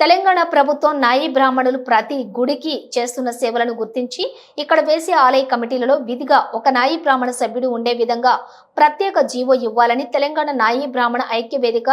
తెలంగాణ ప్రభుత్వం నాయి బ్రాహ్మణులు ప్రతి గుడికి చేస్తున్న సేవలను గుర్తించి ఇక్కడ వేసే ఆలయ కమిటీలలో విధిగా ఒక నాయి బ్రాహ్మణ సభ్యుడు ఉండే విధంగా ప్రత్యేక జీవో ఇవ్వాలని తెలంగాణ నాయి బ్రాహ్మణ ఐక్య వేదిక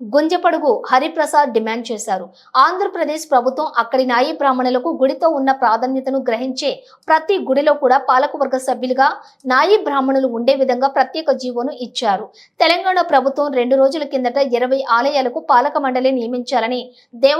గుంజపడుగు హరిప్రసాద్ డిమాండ్ చేశారు. ఆంధ్రప్రదేశ్ ప్రభుత్వం అక్కడి నాయి బ్రాహ్మణులకు గుడితో ఉన్న ప్రాధాన్యతను గ్రహించే ప్రతి గుడిలో కూడా పాలకవర్గ సభ్యులుగా నాయి బ్రాహ్మణులు ఉండే విధంగా ప్రత్యేక జీవోను ఇచ్చారు. తెలంగాణ ప్రభుత్వం రెండు రోజుల కిందట ఇరవై ఆలయాలకు పాలక మండలి నియమించాలని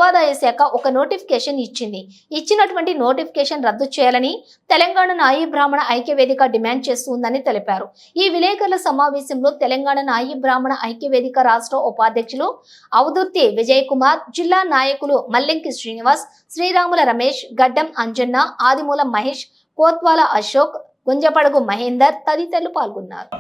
దేవాదాయ శాఖ ఒక నోటిఫికేషన్ ఇచ్చింది. ఇచ్చినటువంటి నోటిఫికేషన్ రద్దు చేయాలని తెలంగాణ నాయి బ్రాహ్మణ ఐక్య వేదిక డిమాండ్ చేస్తుందని తెలిపారు. ఈ విలేకరుల సమావేశంలో తెలంగాణ నాయి బ్రాహ్మణ ఐక్య వేదిక రాష్ట్ర ఉపాధ్యక్షులు అవదుర్తి విజయ్ కుమార్ జిల్లా నాయకులు మల్లెంకి శ్రీనివాస్ శ్రీరాముల రమేష్ గడ్డం అంజన్న ఆదిమూల మహేష్ కోత్వాల అశోక్ గుంజపడగు మహేందర్ తదితరులు పాల్గొన్నారు.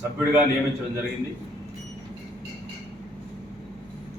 సభ్యుడిగా నియమించడం జరిగింది.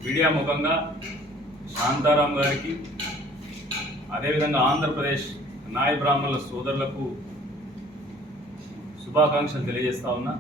మీడియా ముఖంగా శాంతారాం గారికి అదేవిధంగా ఆంధ్రప్రదేశ్ నాయ బ్రాహ్మణుల సోదరులకు శుభాకాంక్షలు తెలియజేస్తా ఉన్నా.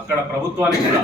అక్కడ ప్రభుత్వానికి కూడా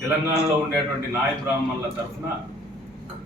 తెలంగాణలో ఉండేటువంటి నాయ బ్రాహ్మణుల తరఫున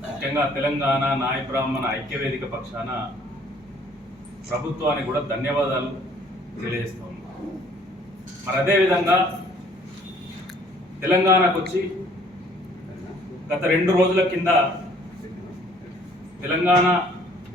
ముఖ్యంగా తెలంగాణ నాయ బ్రాహ్మణ ఐక్యవేదిక పక్షాన ప్రభుత్వానికి కూడా ధన్యవాదాలు తెలియజేస్తా ఉన్నా. మరి అదేవిధంగా తెలంగాణకు వచ్చి గత రెండు రోజుల కింద తెలంగాణ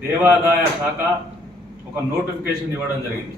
దేవాదాయ శాఖ ఒక నోటిఫికేషన్ ఇవ్వడం జరిగింది.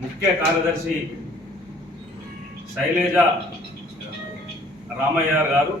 ముఖ్య కార్యదర్శి శైలేజ రామయ్య గారు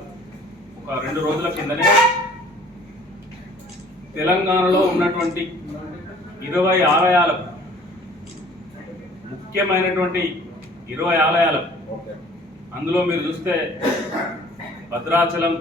ఒక రెండు రోజుల కిందనే తెలంగాణలో ఉన్నటువంటి ఇరవై ఆలయాలకు ముఖ్యమైనటువంటి ఇరవై ఆలయాలకు అందులో మీరు చూస్తే భద్రాచలం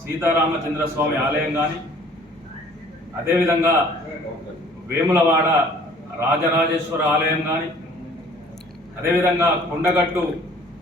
సీతారామచంద్ర స్వామి ఆలయం కానీ అదేవిధంగా వేములవాడ రాజరాజేశ్వర ఆలయం కానీ అదేవిధంగా కొండగట్టు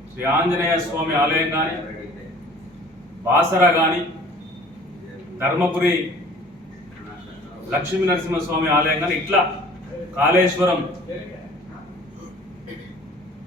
శ్రీ ఆంజనేయ స్వామి ఆలయం కానీ బాసర కానీ ధర్మపురి లక్ష్మీ నరసింహస్వామి ఆలయం కానీ ఇట్లా కాళేశ్వరం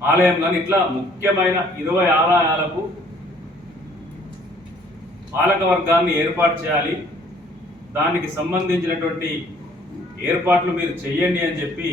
ఆలయం కానీ ఇట్లా ముఖ్యమైన ఇరవై ఆలయాలకు పాలక వర్గాన్ని ఏర్పాటు చేయాలి. దానికి సంబంధించినటువంటి ఏర్పాట్లు మీరు చెయ్యండి అని చెప్పి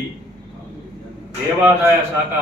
దేవాదాయ శాఖ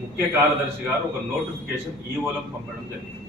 ముఖ్య కార్యదర్శి గారు ఒక నోటిఫికేషన్ ఈఓలకు పంపడం జరిగింది.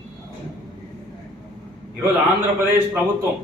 ఈరోజు ఆంధ్రప్రదేశ్ ప్రభుత్వం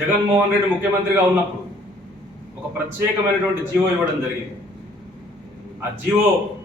జగన్మోహన్ రెడ్డి ముఖ్యమంత్రిగా ఉన్నప్పుడు ఒక ప్రత్యేకమైనటువంటి జీవో ఇవ్వడం జరిగింది. ఆ జీవో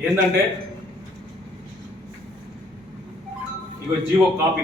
ఏంటంటే ఇగో జీవో కాపీ.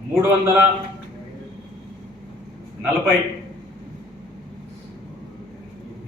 మూడు వందల నలభై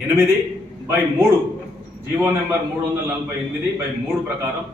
ఎనిమిది బై మూడు. జీవో నెంబర్ మూడు వందల నలభై ఎనిమిది బై మూడు ప్రకారం.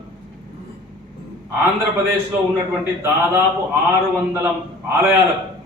ఆంధ్రప్రదేశ్లో ఉన్నటువంటి దాదాపు ఆరు వందల ఆలయాలకు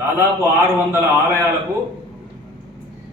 దాదాపు ఆరు వందల ఆలయాలకు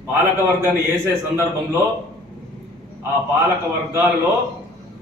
పాలకవర్గాన్ని వేసే సందర్భంలో ఆ పాలక వర్గాలలో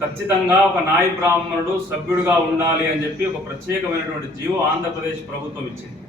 ఖచ్చితంగా ఒక నాయ బ్రాహ్మణుడు సభ్యుడిగా ఉండాలి అని చెప్పి ఒక ప్రత్యేకమైనటువంటి జీవో ఆంధ్రప్రదేశ్ ప్రభుత్వం ఇచ్చింది.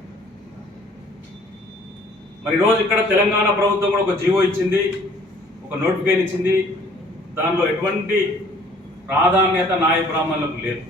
మరి ఈరోజు ఇక్కడ తెలంగాణ ప్రభుత్వం కూడా ఒక జీవో ఇచ్చింది ఒక నోటిఫికేషన్ ఇచ్చింది. దానిలో ఎటువంటి ప్రాధాన్యత నాయ బ్రాహ్మణులకు లేదు.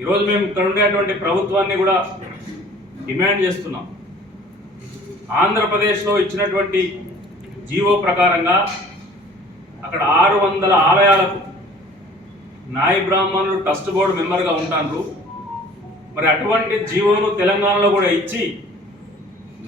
ఈరోజు మేము ఇక్కడ ఉండేటువంటి ప్రభుత్వాన్ని కూడా డిమాండ్ చేస్తున్నాం. ఆంధ్రప్రదేశ్లో ఇచ్చినటువంటి జీవో ప్రకారంగా అక్కడ ఆరు వందల ఆలయాలకు నాయ బ్రాహ్మణులు ట్రస్ట్ బోర్డు మెంబర్గా ఉంటారు మరి అటువంటి జీవోను తెలంగాణలో కూడా ఇచ్చి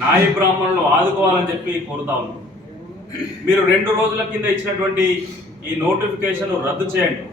నాయ బ్రాహ్మణులు ఆదుకోవాలని చెప్పి కోరుతా ఉన్నాం. మీరు రెండు రోజుల కింద ఇచ్చినటువంటి ఈ నోటిఫికేషన్ రద్దు చేయండి.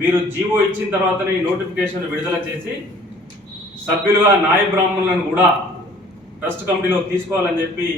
మీరు జీవో ఇచ్చిన తర్వాతనే ఈ నోటిఫికేషన్ విడుదల చేసి సభ్యులుగా నాయ బ్రాహ్మణులను కూడా ట్రస్ట్ కమిటీలో తీసుకోవాలని చెప్పి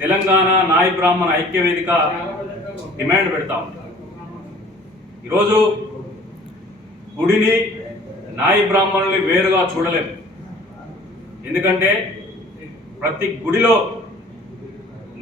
తెలంగాణ నాయ బ్రాహ్మణ ఐక్య వేదిక డిమాండ్ పెడతా ఈరోజు గుడిని నాయ బ్రాహ్మణుల్ని వేరుగా చూడలేము. ఎందుకంటే ప్రతి గుడిలో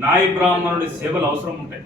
నాయ బ్రాహ్మణుడి సేవలు అవసరం ఉంటాయి.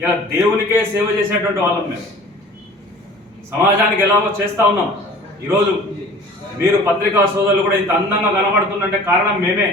ఇలా దేవునికే సేవ చేసేటువంటి వాళ్ళం మేము. సమాజానికి ఎలాగో చేస్తా ఉన్నాం. ఈరోజు మీరు పత్రికా సోదరులు కూడా ఇంత అందంగా కనబడుతుందంటే కారణం మేమే.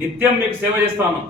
నిత్యం మీకు సేవ చేస్తాను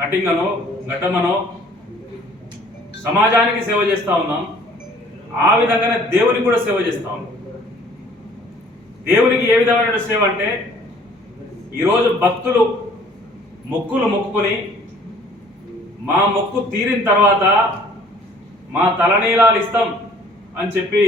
కటింగ్ అనో ఘటమనో సమాజానికి సేవ చేస్తా ఉన్నాం. ఆ విధంగానే దేవునికి కూడా సేవ చేస్తా ఉన్నాం. దేవునికి ఏ విధమైన సేవ అంటే ఈరోజు భక్తులు మొక్కులు మొక్కుకొని మా మొక్కు తీరిన తర్వాత మా తలనీలాలు ఇస్తాం అని చెప్పి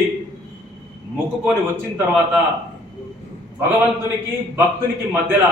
మొక్కుకొని వచ్చిన తర్వాత భగవంతునికి భక్తునికి మధ్యలో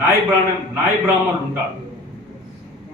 నాయ బ్రాహ్మ నాయ బ్రాహ్మణుడు ఉంటాడు.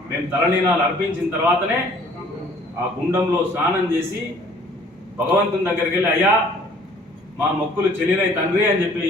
మేము తలనీలాలు అర్పించిన తర్వాతనే ఆ గుండంలో స్నానం చేసి భగవంతుని దగ్గరికి వెళ్ళి అయ్యా మా మొక్కులు చెల్లినై తండ్రి అని చెప్పి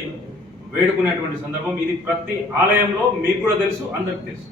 వేడుకునేటువంటి సందర్భం ఇది ప్రతి ఆలయంలో మీకు కూడా తెలుసు అందరికి తెలుసు.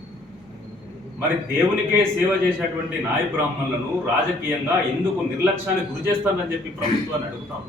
మరి దేవునికే సేవ చేసేటువంటి నాయ బ్రాహ్మణులను రాజకీయంగా ఎందుకు నిర్లక్ష్యానికి గురి చేస్తారని చెప్పి ప్రభుత్వాన్ని అడుగుతాం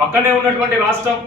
పక్కనే ఉన్నటువంటి రాష్ట్రం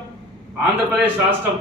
ఆంధ్రప్రదేశ్ రాష్ట్రం.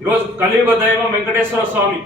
ఈరోజు కలియుగ దైవం వెంకటేశ్వర స్వామి.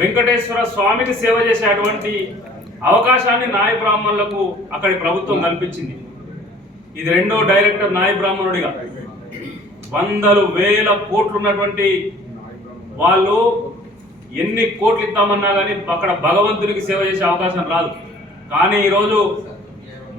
వెంకటేశ్వర స్వామికి సేవ చేసేటువంటి అవకాశాన్ని నాయ బ్రాహ్మణులకు అక్కడి ప్రభుత్వం కల్పించింది. ఇది రెండో డైరెక్టర్ నాయ బ్రాహ్మణుడిగా. వందలు వేల కోట్లు ఉన్నటువంటి వాళ్ళు ఎన్ని కోట్లు ఇద్దామన్నా కానీ అక్కడ భగవంతునికి సేవ చేసే అవకాశం రాదు. కానీ ఈరోజు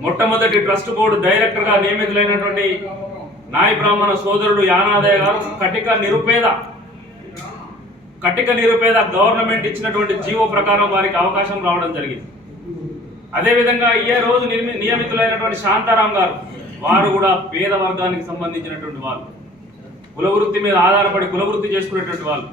మొట్టమొదటి ట్రస్ట్ బోర్డు డైరెక్టర్గా నియమితులైనటువంటి నాయ బ్రాహ్మణ సోదరుడు యానాదయ్య గారు కటిక నిరుపేద కటిక నిరుపేద గవర్నమెంట్ ఇచ్చినటువంటి జీవో ప్రకారం వారికి అవకాశం రావడం జరిగింది. అదేవిధంగా ఏ రోజు నిర్మి నియమితులైనటువంటి శాంతారాం గారు వారు కూడా పేద వర్గానికి సంబంధించినటువంటి వాళ్ళు. కులవృత్తి మీద ఆధారపడి కులవృత్తి చేసుకునేటువంటి వాళ్ళు.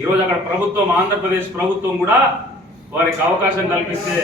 ఈరోజు అక్కడ ప్రభుత్వం ఆంధ్రప్రదేశ్ ప్రభుత్వం కూడా వారికి అవకాశం కల్పిస్తే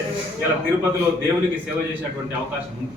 ఇలా తిరుపతిలో దేవునికి సేవ చేసేటువంటి అవకాశం ఉంది.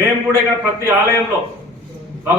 మేము కూడా ఇక్కడ ప్రతి ఆలయంలో భగ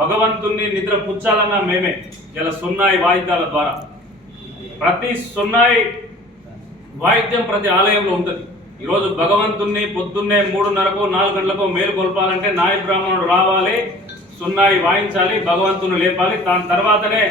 భగవంతుణ్ణి నిద్ర పుచ్చాలన్నా మేమే ఇలా సున్నాయి వాయిద్యాల ద్వారా. ప్రతి సున్నాయి వాయిద్యం ప్రతి ఆలయంలో ఉంటుంది. ఈరోజు భగవంతుణ్ణి పొద్దున్నే మూడున్నరకు నాలుగు గంటలకు మేలు కొలపాలంటే నాయ బ్రాహ్మణుడు రావాలి సున్నాయి వాయించాలి భగవంతుని లేపాలి. దాని తర్వాతనే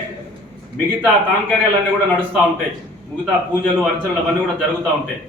మిగతా కాంకర్యాలన్నీ కూడా నడుస్తూ ఉంటాయి. మిగతా పూజలు అర్చనలు అవన్నీ కూడా జరుగుతూ ఉంటాయి.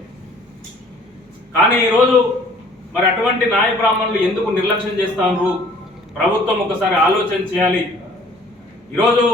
కానీ ఈరోజు మరి అటువంటి నాయ బ్రాహ్మణులు ఎందుకు నిర్లక్ష్యం చేస్తా ఉన్నారు ప్రభుత్వం ఒకసారి ఆలోచన చేయాలి. ఈరోజు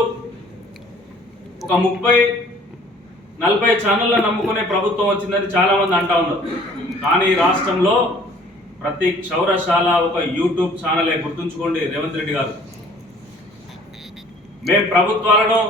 ఒక ముప్పై నలభై ఛానళ్ళ నమ్ముకునే ప్రభుత్వం వచ్చిందని చాలామంది అంటా ఉన్నారు. కానీ రాష్ట్రంలో ప్రతి క్షౌరశాల ఒక యూట్యూబ్ ఛానలే గుర్తుంచుకోండి రేవంత్ రెడ్డి గారు. మేము ప్రభుత్వాలను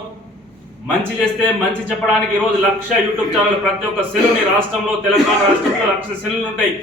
మంచి చేస్తే మంచి చెప్పడానికి ఈరోజు లక్ష యూట్యూబ్ ఛానల్ ప్రతి ఒక్క సెలుని రాష్ట్రంలో తెలంగాణ రాష్ట్రంలో లక్ష సెలులు ఉంటాయి.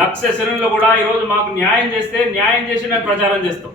లక్ష సెలుల్లో కూడా ఈరోజు మాకు న్యాయం చేస్తే న్యాయం చేసి మేము ప్రచారం చేస్తాం.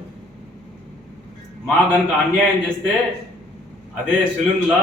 మా కనుక అన్యాయం చేస్తే అదే సెలూన్లా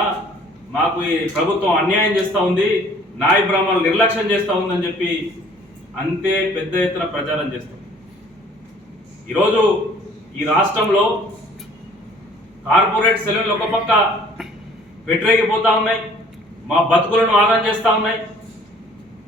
మాకు ఈ ప్రభుత్వం అన్యాయం చేస్తూ ఉంది నాయ బ్రాహ్మణులు నిర్లక్ష్యం చేస్తూ ఉందని చెప్పి అంతే పెద్ద ఎత్తున ప్రచారం చేస్తాం. ఈరోజు ఈ రాష్ట్రంలో కార్పొరేట్ సెలవులు ఒక పక్క పెట్టరేగిపోతా ఉన్నాయి. మా బతుకులను ఆగం చేస్తూ ఉన్నాయి.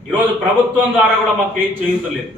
ఈరోజు ప్రభుత్వం ద్వారా కూడా మాకు ఏం చేయించలేదు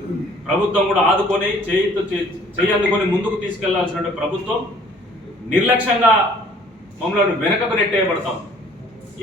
ప్రభుత్వం కూడా ఆదుకొని చేయితో చేయి అందుకొని ముందుకు తీసుకెళ్ళాల్సిన ప్రభుత్వం నిర్లక్ష్యంగా మమ్మల్ని వెనకకు నెట్టేయబడతాం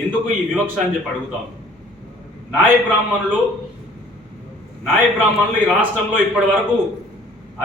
ఎందుకు ఈ వివక్ష అని చెప్పి అడుగుతాం నాయ బ్రాహ్మణులు నాయ బ్రాహ్మణులు ఈ రాష్ట్రంలో ఇప్పటి వరకు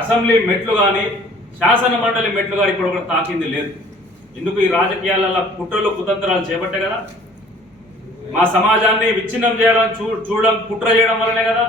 అసెంబ్లీ మెట్లు కానీ శాసన మండలి మెట్లు కానీ ఇప్పుడు తాకింది లేదు. ఎందుకు ఈ రాజకీయాలలో కుట్రలు కుతంత్రాలు చేపట్టే కదా? మా సమాజాన్ని విచ్ఛిన్నం చేయడం చూ చూడడం కుట్ర చేయడం వల్లనే కదా?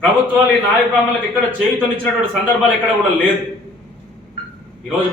ప్రభుత్వాలు ఈ నాయకులకు ఇక్కడ చేయుతనిచ్చినటువంటి సందర్భాలు ఎక్కడ కూడా లేదు. ఈరోజు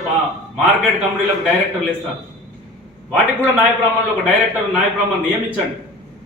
మార్కెట్ కంపెనీలకు డైరెక్టర్లు ఇస్తారు వాటికి కూడా నాయ బ్రాహ్మణులు ఒక డైరెక్టర్ నాయ బ్రాహ్మణ్ నియమించండి.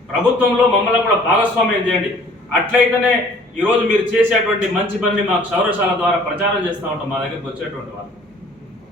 ప్రభుత్వంలో మమ్మల్ని కూడా భాగస్వామ్యం చేయండి. అట్లయితేనే ఈరోజు మీరు చేసేటువంటి మంచి పనిని మా క్షౌరశాల ద్వారా ప్రచారం చేస్తూ ఉంటాం మా దగ్గరికి వచ్చేటువంటి వాళ్ళు.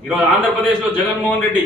ఈరోజు ఆంధ్రప్రదేశ్లో జగన్మోహన్ రెడ్డి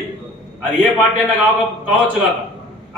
అది ఏ పార్టీ అయినా కావ కావచ్చు కాక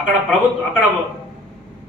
అక్కడ ప్రభుత్వం అక్కడ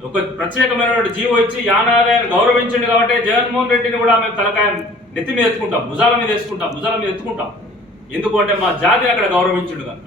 ఒక ప్రత్యేకమైనటువంటి జీవో ఇచ్చి యానాదాయాన్ని గౌరవించండి కాబట్టి జగన్మోహన్ రెడ్డిని కూడా మేము తలకాయ నెత్తి మీద ఎత్తుకుంటాం భుజాల మీద వేసుకుంటాం భుజాల మీద ఎత్తుకుంటాం. ఎందుకంటే మా జాతిని అక్కడ గౌరవించండు కనుక.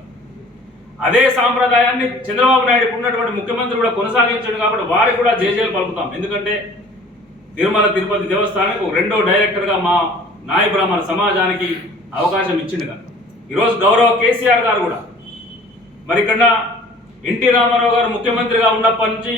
అదే సాంప్రదాయాన్ని చంద్రబాబు నాయుడు ఉన్నటువంటి ముఖ్యమంత్రి కూడా కొనసాగించాడు కాబట్టి వారికి కూడా జేజేలు పలుకుతాం. ఎందుకంటే తిరుమల తిరుపతి దేవస్థానానికి రెండో డైరెక్టర్గా మా నాయ బ్రాహ్మణ సమాజానికి అవకాశం ఇచ్చిండు కనుక. ఈరోజు గౌరవ కేసీఆర్ గారు కూడా. మరి ఇక్కడ ఎన్టీ రామారావు గారు ముఖ్యమంత్రిగా ఉన్నప్పటి నుంచి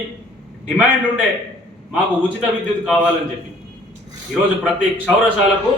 డిమాండ్ ఉండే మాకు ఉచిత విద్యుత్ కావాలని చెప్పి. ఈరోజు ప్రతి క్షౌరశాలకు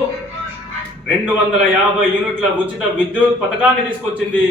రెండు వందల యాభై యూనిట్ల ఉచిత విద్యుత్ పథకాన్ని తీసుకొచ్చింది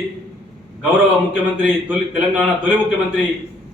గౌరవ ముఖ్యమంత్రి తొలి తెలంగాణ తొలి ముఖ్యమంత్రి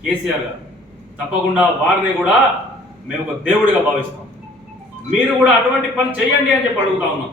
కేసీఆర్ గారు. తప్పకుండా వారిని కూడా మేము ఒక దేవుడిగా భావిస్తాం. మీరు కూడా అటువంటి పని చేయండి అని చెప్పి అడుగుతా ఉన్నాం.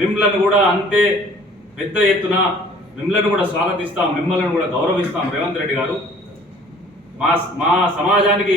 మిమ్మల్ని కూడా అంతే పెద్ద ఎత్తున మిమ్మల్ని కూడా స్వాగతిస్తాం మిమ్మల్ని కూడా గౌరవిస్తాం రేవంత్ రెడ్డి గారు. మా మా సమాజానికి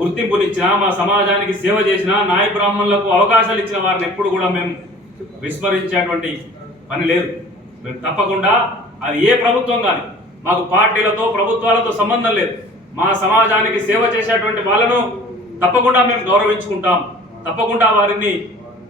గుర్తింపునిచ్చిన మా సమాజానికి సేవ చేసిన నాయ బ్రాహ్మణులకు అవకాశాలు ఇచ్చిన వారిని ఎప్పుడు కూడా మేము విస్మరించేటువంటి పని లేదు. మేము తప్పకుండా అది ఏ ప్రభుత్వం కానీ మాకు పార్టీలతో ప్రభుత్వాలతో సంబంధం లేదు. మా సమాజానికి సేవ చేసేటువంటి వాళ్ళను తప్పకుండా మేము గౌరవించుకుంటాం. తప్పకుండా వారిని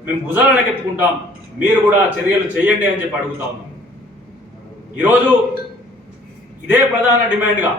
మేము భుజాలనకెత్తుకుంటాం మీరు కూడా చర్యలు చేయండి అని చెప్పి అడుగుతా ఉన్నాం. ఈరోజు ఇదే ప్రధాన డిమాండ్గా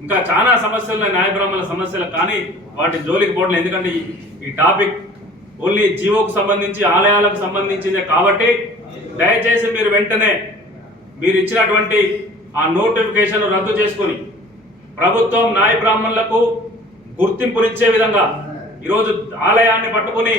ఇంకా చాలా సమస్యలు ఉన్నాయి న్యాయ సమస్యలు కానీ వాటి జోలికి పోవడం ఎందుకంటే ఈ- ఈ టాపిక్ ఓన్లీ జీవోకు సంబంధించి ఆలయాలకు సంబంధించిందే కాబట్టి దయచేసి మీరు వెంటనే మీరు ఇచ్చినటువంటి ఆ నోటిఫికేషన్ రద్దు చేసుకొని ప్రభుత్వం నాయ బ్రాహ్మణులకు గుర్తింపునిచ్చే విధంగా ఈరోజు ఆలయాన్ని పట్టుకుని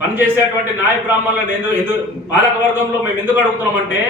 పనిచేసేటువంటి నాయ బ్రాహ్మణులను ఎందుకు ఎందుకు పాలక వర్గంలో మేము ఎందుకు అడుగుతున్నామంటే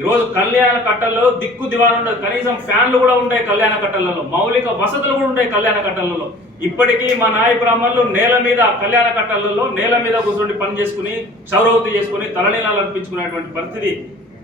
ఈరోజు కళ్యాణ కట్టల్లో దిక్కు దివాలు ఉండదు కనీసం ఫ్యాన్లు కూడా ఉంటాయి కళ్యాణ కట్టలలో మౌలిక వసతులు కూడా ఉంటాయి కళ్యాణ కట్టలలో. ఇప్పటికీ మా నాయ బ్రాహ్మణులు నేల మీద కళ్యాణ కట్టలలో నేల మీద కూర్చొని పని చేసుకుని చౌరవతి చేసుకుని తలనీలాలు అనిపించుకునేటువంటి పరిస్థితి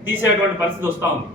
తీసేటువంటి పరిస్థితి వస్తూ ఉంది.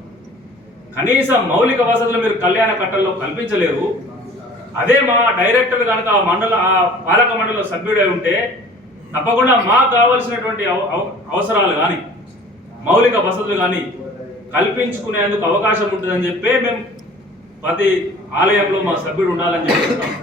కనీసం మౌలిక వసతులు మీరు కళ్యాణ కట్టల్లో కల్పించలేరు. అదే మా డైరెక్టర్ కనుక ఆ మండల ఆ పాలక మండలి సభ్యుడై ఉంటే తప్పకుండా మాకు కావలసినటువంటి అవ- అవసరాలు కానీ మౌలిక వసతులు కానీ కల్పించుకునేందుకు అవకాశం ఉంటుందని చెప్పే మేము ప్రతి ఆలయంలో మా సభ్యుడు ఉండాలని చెప్తున్నాం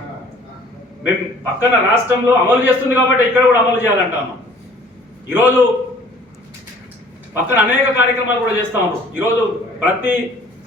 మేము పక్కన రాష్ట్రంలో అమలు చేస్తుంది కాబట్టి ఇక్కడ కూడా అమలు చేయాలంటాను. ఈరోజు పక్కన అనేక కార్యక్రమాలు కూడా చేస్తా ఉన్నారు ఈరోజు ప్రతి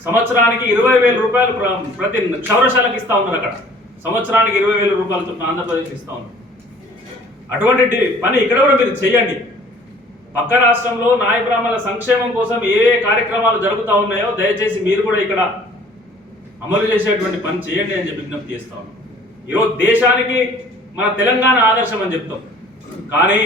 సంవత్సరానికి ఇరవై వేల రూపాయలు ప్రతి క్షౌరశాలకు ఇస్తా ఉన్నారు అక్కడ. సంవత్సరానికి ఇరవై వేల రూపాయలతో ఆంధ్రప్రదేశ్ ఇస్తా ఉన్నారు. అటువంటి పని ఇక్కడ కూడా మీరు చేయండి. పక్క రాష్ట్రంలో నాయ బ్రాహ్మణుల సంక్షేమం కోసం ఏ ఏ కార్యక్రమాలు జరుగుతూ ఉన్నాయో దయచేసి మీరు కూడా ఇక్కడ అమలు చేసేటువంటి పని చేయండి అని చెప్పి విజ్ఞప్తి చేస్తా ఉన్నాం. ఈరోజు దేశానికి మన తెలంగాణ ఆదర్శం అని చెప్తాం. కానీ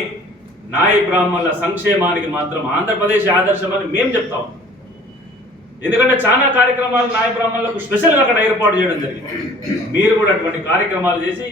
నాయ బ్రాహ్మణుల సంక్షేమానికి మాత్రం ఆంధ్రప్రదేశ్ ఆదర్శం అని మేము చెప్తాం ఎందుకంటే చాలా కార్యక్రమాలు నాయ బ్రాహ్మణులకు స్పెషల్గా అక్కడ ఏర్పాటు చేయడం జరిగింది. మీరు కూడా అటువంటి కార్యక్రమాలు చేసి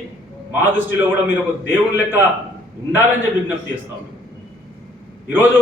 మా దృష్టిలో కూడా మీరు ఒక దేవుని లెక్క ఉండాలని చెప్పి విజ్ఞప్తి చేస్తా ఉన్నాం. ఈరోజు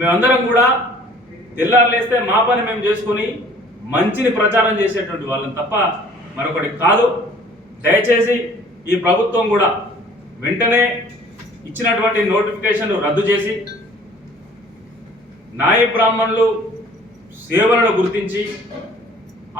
మేమందరం కూడా తెల్లారులేస్తే మా పని మేము చేసుకొని మంచిని ప్రచారం చేసేటువంటి వాళ్ళని తప్ప మరొకటి కాదు. దయచేసి ఈ ప్రభుత్వం కూడా వెంటనే ఇచ్చినటువంటి నోటిఫికేషన్ రద్దు చేసి నాయ బ్రాహ్మణులు సేవలను గుర్తించి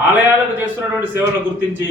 ఆలయాలకు చేస్తున్నటువంటి సేవలను గుర్తించి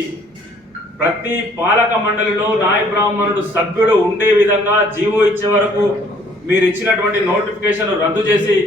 ప్రతి పాలక మండలిలో నాయ బ్రాహ్మణుడు సభ్యుడు ఉండే విధంగా జీవో ఇచ్చే వరకు మీరు ఇచ్చినటువంటి నోటిఫికేషన్ రద్దు చేసి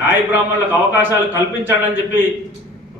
నాయ బ్రాహ్మణులకు అవకాశాలు కల్పించండి అని చెప్పి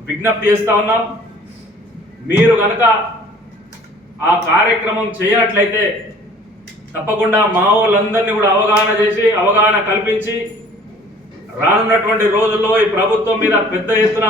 విజ్ఞప్తి చేస్తా ఉన్నాం. మీరు కనుక ఆ కార్యక్రమం చేయనట్లయితే తప్పకుండా మా వాళ్ళందరినీ కూడా అవగాహన చేసి అవగాహన కల్పించి రానున్నటువంటి రోజుల్లో ఈ ప్రభుత్వం మీద పెద్ద ఎత్తున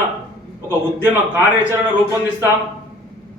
ఒక ఉద్యమ కార్యాచరణ రూపొందిస్తాం.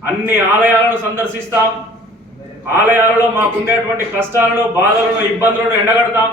అన్ని ఆలయాలను సందర్శిస్తాం. ఆలయాలలో మాకుండేటువంటి కష్టాలను బాధలను ఇబ్బందులను ఎండగడతాం.